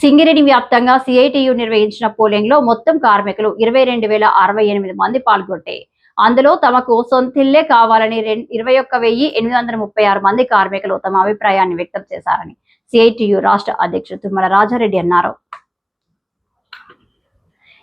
సింగరేణి వ్యాప్తంగా సిఐటియు నిర్వహించిన పోలింగ్లో మొత్తం కార్మికులు ఇరవై రెండు వేల అరవై ఎనిమిది మంది పాల్గొంటే అందులో తమకు సొంతిల్లే కావాలని ఇరవై ఒక్క వెయ్యి ఎనిమిది వందల ముప్పై ఆరు మంది కార్మికులు తమ అభిప్రాయాన్ని వ్యక్తం చేశారని సిఐటియు రాష్ట్ర అధ్యక్షుడు తుమ్మల రాజారెడ్డి అన్నారు.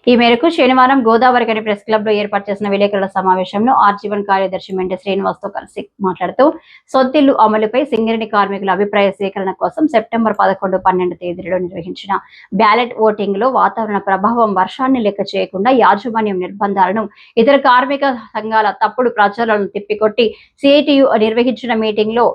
ఈ మేరకు శనివారం గోదావరి గని ప్రెస్ క్లబ్లో ఏర్పాటు చేసిన విలేకరుల సమావేశంలో ఆర్జీవన్ కార్యదర్శి మెంటే శ్రీనివాస్తో కలిసి మాట్లాడుతూ సొత్తిల్లు అమలుపై సింగరేణి కార్మికుల అభిప్రాయ సేకరణ కోసం సెప్టెంబర్ పదకొండు పన్నెండు తేదీలలో నిర్వహించిన బ్యాలెట్ ఓటింగ్లో వాతావరణ ప్రభావం వర్షాన్ని లెక్క చేయకుండా యాజమాన్యం నిర్బంధాలను ఇతర కార్మిక సంఘాల తప్పుడు ప్రచారాలను తిప్పికొట్టి సిఐటియు నిర్వహించిన మీటింగ్లో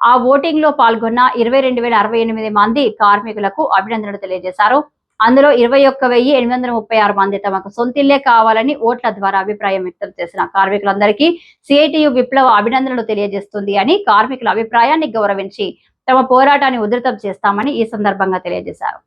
ఆ ఓటింగ్లో పాల్గొన్న ఇరవై రెండు వేల అరవై ఎనిమిది మంది కార్మికులకు అభినందనలు తెలియజేశారు. అందులో ఇరవై ఒక్క వెయ్యి ఎనిమిది వందల ముప్పై ఆరు మంది తమకు సొంతిల్లే కావాలని ఓట్ల ద్వారా అభిప్రాయం వ్యక్తం చేసిన కార్మికులందరికీ సిఐటియు విప్లవ అభినందనలు తెలియజేస్తుంది అని కార్మికుల అభిప్రాయాన్ని గౌరవించి తమ పోరాటాన్ని ఉధృతం చేస్తామని ఈ సందర్భంగా తెలియజేశారు.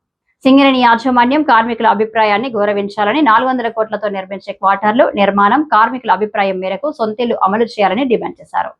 సింగరేణి యాజమాన్యం కార్మికుల అభిప్రాయాన్ని గౌరవించాలని నాలుగు వందల కోట్లతో నిర్మించే క్వార్టర్లు నిర్మాణం కార్మికుల అభిప్రాయం మేరకు సొంతిల్లు అమలు చేయాలని డిమాండ్ చేశారు.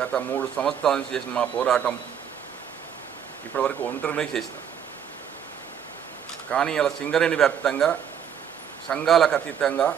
గత మూడు సంవత్సరాల నుంచి చేసిన మా పోరాటం ఇప్పటివరకు ఒంటరినే చేసినాం. కానీ ఇలా సింగరేణి వ్యాప్తంగా సంఘాలకు అతీతంగా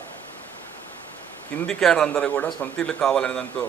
కింది క్యాడర్ అందరూ కూడా సొంత ఇల్లు కావాలనే దాంతో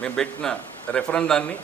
మేము పెట్టిన రెఫరెండాన్ని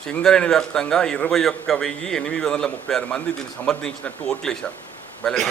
సింగరేణి వ్యాప్తంగా ఇరవై ఒక్క వెయ్యి ఎనిమిది వందల ముప్పై ఆరు మంది దీన్ని సమర్థించినట్టు ఓట్లేశారు బ్యాలెట్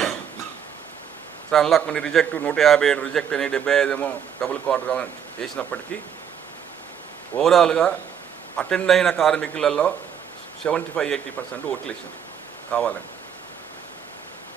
సో అందులో కొన్ని రిజెక్ట్ నూట యాభై ఏడు రిజెక్ట్ అని డెబ్బై ఐదేమో డబుల్ క్వార్టర్గా చేసినప్పటికీ ఓవరాల్గా అటెండ్ అయిన కార్మికులలో సెవెంటీ ఫైవ్ ఎయిటీ పర్సెంట్ ఓట్లు కావాలని.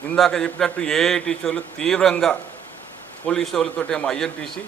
ఇందాక చెప్పినట్టు ఏఐటీసీలు తీవ్రంగా పోలీసు వాళ్ళతోటేమో ఐఎన్టీసీ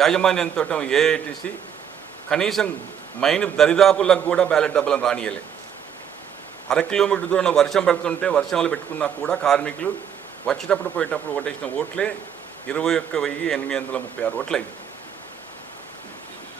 యాజమాన్యంతో ఏఐటీసీ కనీసం మైన్ దరిదాపులకు కూడా బ్యాలెట్ డబ్బులను రానియలే. అర కిలోమీటర్ దూరం వర్షం పడుతుంటే వర్షంలో పెట్టుకున్నా కూడా కార్మికులు వచ్చేటప్పుడు పోయేటప్పుడు ఓటేసిన ఓట్లే ఇరవై ఒక్క వెయ్యి ఎనిమిది వందల ముప్పై ఆరు ఓట్లయింది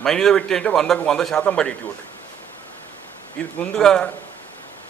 మైనీలో పెట్టి అంటే వందకు వంద శాతం పడేటి ఓట్లు. ఇది ముందుగా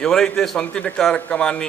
ఎవరైతే సొంతింటి కార్యక్రమాన్ని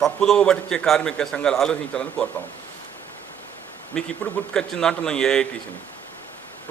తప్పుదోవ పట్టించే కార్మిక సంఘాలు ఆలోచించాలని కోరుతాం. మీకు ఇప్పుడు గుర్తుకొచ్చింది అంటున్నాం ఏఐటీసీని.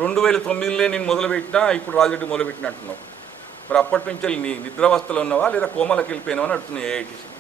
రెండు వేల తొమ్మిదిలో నేను మొదలుపెట్టినా ఇప్పుడు రాజరెడ్డి మొదలుపెట్టిన అంటున్నావు మరి అప్పటి నుంచి నీ నిద్రావస్థలో ఉన్నావా లేదా కోమలకి వెళ్ళిపోయినావా అని అడుగుతున్నావు ఏఐటీసీని.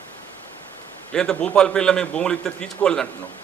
లేదా భూపాలపల్లిలో మేము భూములు ఇస్తే తీసుకోవాలి అంటున్నావు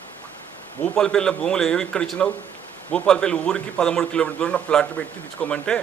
భూపాలపల్లిలో భూములు ఏవి ఇక్కడ ఇచ్చినావు? భూపాలపల్లి ఊరికి పదమూడు కిలోమీటర్ దూరం ప్లాట్ పెట్టి తీసుకోమంటే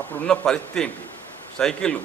అప్పుడున్న పరిస్థితి ఏంటి? సైకిళ్ళు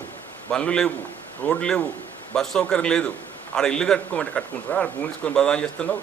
బండ్లు లేవు రోడ్లు లేవు బస్ సౌకర్యం లేదు. ఆడ ఇల్లు కట్టుకోమంటే కట్టుకుంటారా? ఆడ భూమి తీసుకొని బదాం చేస్తున్నావు?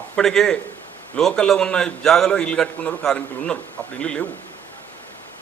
అప్పటికే లోకల్లో ఉన్న జాగాలో ఇల్లు కట్టుకున్నారు కార్మికులు ఉన్నారు. అప్పుడు ఇల్లు లేవు.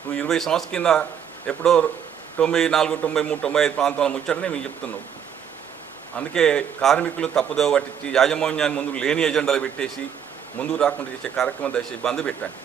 నువ్వు ఇరవై సంవత్సరం కింద ఎప్పుడో తొంభై నాలుగు తొంభై మూడు తొంభై ఐదు ప్రాంతాల ముచ్చటనే మేము చెప్తున్నావు. అందుకే కార్మికులు తప్పుదోవ పట్టించి యాజమాన్యాన్ని ముందు లేని ఎజెండాలు పెట్టేసి ముందుకు రాకుండా చేసే కార్యక్రమం దయచేసి బంద్ పెట్టండి.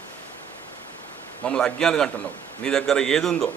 మమ్మల్ని అజ్ఞానిగా అంటున్నావు. నీ దగ్గర ఏది ఉందో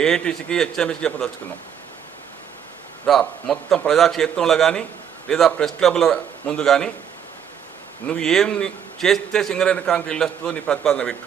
ఏఐటీసీకి హెచ్ఎంఎస్కి చెప్పదలుచుకున్నాం. రా మొత్తం ప్రజాక్షేత్రంలో కానీ లేదా ప్రెస్ క్లబ్ల ముందు కానీ నువ్వు ఏం చేస్తే సింగరేణి కాంతి ఇల్లు వస్తుందో నీ ప్రతిపాదన పెట్టు.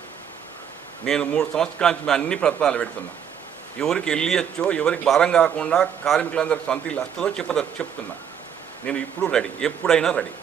నేను మూడు సంవత్సరాల నుంచి అన్ని ప్రతిపాదనలు పెడుతున్నా. ఎవరికి వెళ్ళియచ్చో ఎవరికి భారం కాకుండా కార్మికులందరికీ సొంత ఇల్లు వస్తుందో చెప్పద చెప్తున్నా. నేను ఇప్పుడు రెడీ ఎప్పుడైనా రెడీ.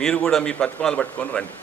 మీరు కూడా మీ ప్రతిపాదనలు పట్టుకొని రండి.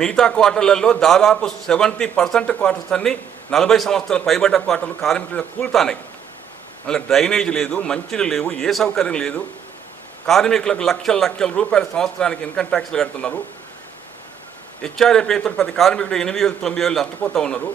మిగతా క్వార్టర్లలో దాదాపు సెవెంటీ పర్సెంట్ క్వార్టర్స్ అన్ని నలభై సంవత్సరాల పైబడ్డ క్వార్టర్లు కార్మికులు కూలుతానాయి అలా డ్రైనేజ్ లేదు మంచిలు లేవు ఏ సౌకర్యం లేదు. కార్మికులకు లక్షల లక్షల రూపాయల సంవత్సరానికి ఇన్కమ్ ట్యాక్స్లు కడుతున్నారు. హెచ్ఆర్ఏ పేరుతో ప్రతి కార్మికుడు ఎనిమిది వేలు తొమ్మిది వేలు నష్టపోతూ ఉన్నారు.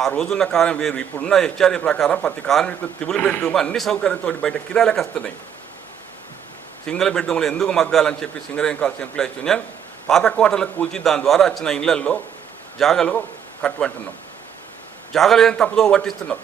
ఆ రోజున్న కాలం వేరు. ఇప్పుడున్న హెచ్ఆర్ఏ ప్రకారం ప్రతి కార్మికుడు తిబుల్ బెడ్రూమ్ అన్ని సౌకర్యంతో బయట కిరాలకు వస్తున్నాయి. సింగిల్ బెడ్రూమ్లు ఎందుకు మగ్గాలని చెప్పి సింగరేం కాల్స్ ఎంప్లాయీస్ యూనియన్ పాత కోటలకు కూల్చి దాని ద్వారా వచ్చిన ఇళ్ళల్లో జాగలో కట్టుమంటున్నాం జాగలు ఏం తప్పుదో పట్టిస్తున్నారు.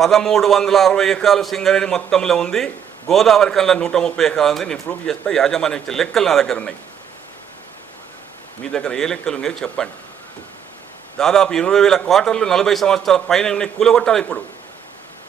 పదమూడు వందల అరవై ఎకరాలు సింగరేణి మొత్తంలో ఉంది. గోదావరి కన్నా నూట ముప్పై ఎకరాలు ఉంది. నేను ప్రూఫ్ చేస్తా. యాజమాన్యం ఇచ్చే లెక్కలు నా దగ్గర ఉన్నాయి. మీ దగ్గర ఏ లెక్కలు ఉన్నాయో చెప్పండి. దాదాపు ఇరవై వేల క్వార్టర్లు నలభై సంవత్సరాల పైన ఉన్నాయి. కూలగొట్టాలి ఇప్పుడు.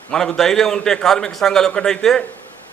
మనకు ధైర్యం ఉంటే కార్మిక సంఘాలు ఒకటైతే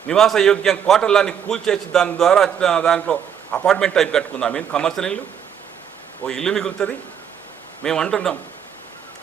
నివాస యోగ్యం క్వార్టర్లన్నీ కూల్చేసి దాని ద్వారా దాంట్లో అపార్ట్మెంట్ టైప్ కట్టుకుందాం. ఏం కమర్షియల్ ఇల్లు? ఓ ఇల్లు మిగులుతుంది? మేము అంటున్నాం.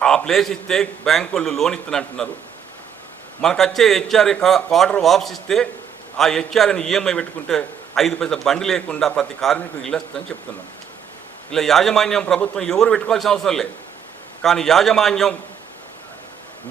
ఆ ప్లేస్ ఇస్తే బ్యాంకు వాళ్ళు లోన్ ఇస్తున్నా అంటున్నారు మనకు వచ్చే హెచ్ఆర్ఏ క్వార్టర్ వాప్స్ ఇస్తే ఆ హెచ్ఆర్ఏని ఈఎంఐ పెట్టుకుంటే ఐదు పైసల బండి లేకుండా ప్రతి కార్మికుడు ఇల్లు వస్తుందని చెప్తున్నాం. ఇలా యాజమాన్యం ప్రభుత్వం ఎవరు పెట్టుకోవాల్సిన అవసరం లేదు కానీ యాజమాన్యం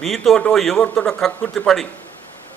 మీతోటో ఎవరితోటో కక్కుర్తి పడి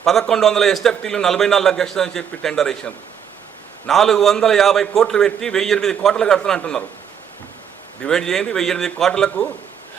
పదకొండు వందల ఎస్ఎఫ్టీలు నలభై నాలుగు లక్షలు అని చెప్పి టెండర్ వేసినారు. నాలుగు వందల యాభై కోట్లు పెట్టి వెయ్యి ఎనిమిది కోట్లు కడతాను అంటున్నారు డివైడ్ చేయండి వెయ్యి ఎనిమిది కోట్లకు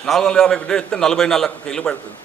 నాలుగు వందల యాభై కోట్లు ఇస్తే నలభై నాలుగు ఇల్లు పడుతుంది.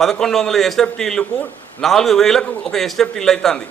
పదకొండు వందల ఎస్ఎఫ్టీ ఇల్లుకు నాలుగు వేలకు ఒక ఎస్ఎఫ్టీ ఇల్లు అవుతుంది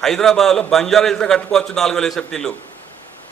హైదరాబాద్లో బంజారా ఇల్లు కట్టుకోవచ్చు నాలుగు వేల ఎస్ఎఫ్టీ ఇల్లు.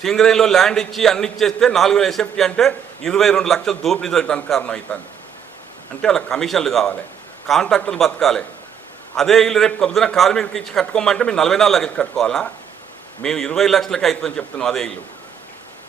సింగరేణిలో ల్యాండ్ ఇచ్చి అన్ని ఇచ్చేస్తే నాలుగు వేల ఎస్ఎఫ్టీ అంటే ఇరవై రెండు లక్షలు దోపిడీ జరగడానికి కారణం అవుతుంది అంటే వాళ్ళ కమిషన్లు కావాలి కాంట్రాక్టర్లు బతకాలి. అదే ఇల్లు రేపు కొద్దిన కార్మికుడికి ఇచ్చి కట్టుకోమంటే మీరు నలభై నాలుగు లక్షలు కట్టుకోవాలా? మేము ఇరవై లక్షలకి అవుతుందని చెప్తున్నాం అదే ఇల్లు.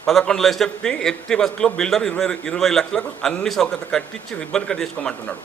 పదకొండు లక్షలు చెప్తే ఎట్టి బస్సులో బిల్డర్ ఇరవై ఇరవై లక్షలకు అన్ని సౌకర్యత కట్టించి రిబ్బన్ కట్ చేసుకోమంటున్నాడు.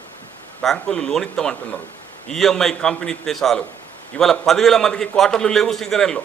బ్యాంకులు లోన్ ఇస్తామంటున్నారు. ఈఎంఐ కంపెనీ ఇస్తే చాలు. ఇవాళ పదివేల మందికి క్వార్టర్లు లేవు సింగరేణిలో.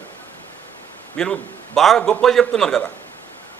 మీరు బాగా గొప్ప చెప్తున్నారు కదా.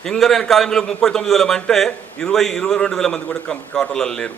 సింగరేణి కార్మికులు ముప్పై తొమ్మిది వేల అంటే ఇరవై ఇరవై రెండు వేల మంది కూడా క్వార్టర్లలో లేరు.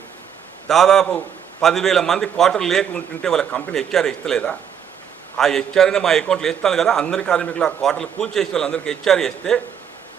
దాదాపు పదివేల మంది క్వార్టర్ లేకుంటుంటే వాళ్ళ కంపెనీ హెచ్ఆర్ ఇస్తలేదా? ఆ హెచ్ఆర్ని మా అకౌంట్లో ఇస్తాను కదా అందరి కార్మికులు ఆ కోటలు కూల్ చేసే వాళ్ళందరికీ హెచ్ఆర్ వేస్తే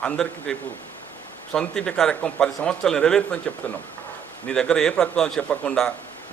అందరికీ రేపు సొంతింటి కార్యక్రమం పది సంవత్సరాలు నెరవేరుతుందని చెప్తున్నాం. నీ దగ్గర ఏ ప్రతిపాదన చెప్పకుండా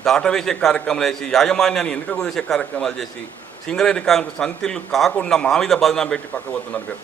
దాటవేసే కార్యక్రమాలు వేసి యాజమాన్యాన్ని ఎన్నిక చేసే కార్యక్రమాలు చేసి సింగరేణి కార్మికులు సంతిళ్ళు కాకుండా మా మీద బదనాం పెట్టి పక్కబోతున్నారు మీరు.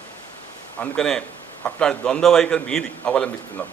అందుకనే అట్లాంటి ద్వంద్వ వైఖరి మీది అవలంబిస్తున్నారు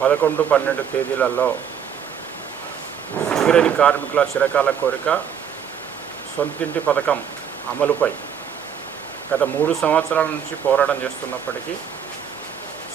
పదకొండు పన్నెండు తేదీలలో సింగరేణి కార్మికుల చిరకాల కోరిక సొంతింటి పథకం అమలుపై గత మూడు సంవత్సరాల నుంచి పోరాటం చేస్తున్నప్పటికీ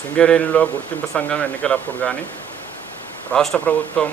సింగరేణిలో గుర్తింపు సంఘం ఎన్నికలప్పుడు కానీ రాష్ట్ర ప్రభుత్వం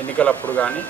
ఎన్నికలప్పుడు కానీ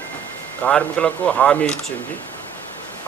కార్మికులకు హామీ ఇచ్చింది.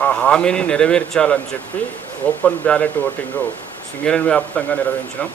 ఆ హామీని నెరవేర్చాలని చెప్పి ఓపెన్ బ్యాలెట్ ఓటింగు సింగరేణి వ్యాప్తంగా నిర్వహించినాం.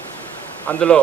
అందులో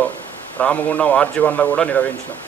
రామగుండం ఆర్జీవన్లో కూడా నిర్వహించినాం.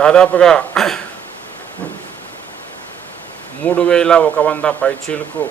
దాదాపుగా మూడు వేల ఒక వంద పైచీలకు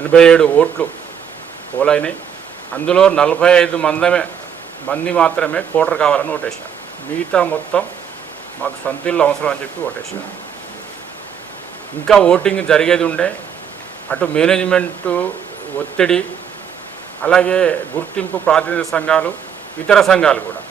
ఎనభై ఏడు ఓట్లు పోలైనాయి. అందులో నలభై ఐదు మందమే మంది మాత్రమే కోటర్ కావాలని ఓటేశారు. మిగతా మొత్తం మాకు సొంత ఇల్లు అవసరం అని చెప్పి ఓటేశారు. ఇంకా ఓటింగ్ జరిగేది ఉండే అటు మేనేజ్మెంట్ ఒత్తిడి అలాగే గుర్తింపు ప్రాతినిధ్య సంఘాలు ఇతర సంఘాలు కూడా.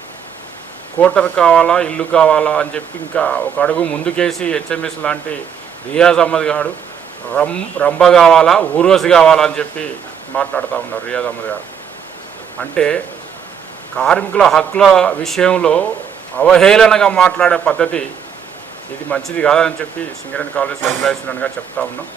కోటర్ కావాలా ఇల్లు కావాలా అని చెప్పి ఇంకా ఒక అడుగు ముందుకేసి హెచ్ఎంఎస్ లాంటి రియాజ్ అహ్మద్ గారు రం రంభ కావాలా ఊర్వశి కావాలా అని చెప్పి మాట్లాడుతూ ఉన్నారు రియాజ్ అహ్మద్ గారు. అంటే కార్మికుల హక్కుల విషయంలో అవహేళనగా మాట్లాడే పద్ధతి ఇది మంచిది కాదని చెప్పి సింగరేణి కాలేజ్ ఎంప్లాయీస్ యూనియన్గా చెప్తా ఉన్నాం.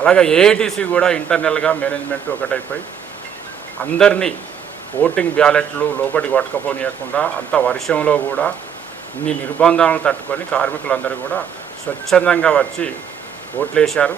అలాగే ఏఐటీసీ కూడా ఇంటర్నల్గా మేనేజ్మెంట్ ఒకటైపోయి అందరినీ ఓటింగ్ బ్యాలెట్లు లోపలికి పట్టుకపోనియకుండా అంత వర్షంలో కూడా ఇన్ని నిర్బంధాలను తట్టుకొని కార్మికులందరూ కూడా స్వచ్ఛందంగా వచ్చి ఓట్లేశారు.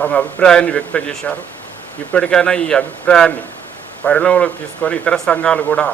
తమ అభిప్రాయాన్ని వ్యక్తం చేశారు. ఇప్పటికైనా ఈ అభిప్రాయాన్ని పరిణామంలోకి తీసుకొని ఇతర సంఘాలు కూడా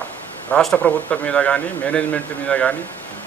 రాష్ట్ర ప్రభుత్వం మీద కానీ మేనేజ్మెంట్ మీద కానీ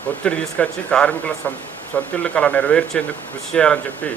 ఒత్తిడి తీసుకొచ్చి కార్మికుల సొం- సొంతిల్లు కళ నెరవేర్చేందుకు కృషి చేయాలని చెప్పి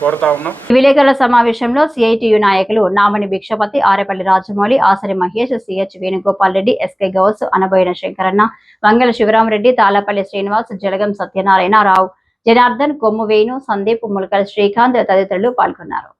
కోరుతా ఉన్నాం. విలేకరుల సమావేశంలో సిఐటియు నాయకులు నామని భిక్షపతి ఆరేపల్లి రాజమౌళి ఆసరి మహేష్ సిహెచ్ వేణుగోపాల్ రెడ్డి ఎస్కే గౌస్ అనబోయిన శంకరన్న వంగల శివరామరెడ్డి తాళ్ళపల్లి శ్రీనివాస్ జలగం సత్యనారాయణ రావు జనార్దన్ కొమ్మువేణు సందీప్ ములకల్ శ్రీకాంత్ తదితరులు పాల్గొన్నారు.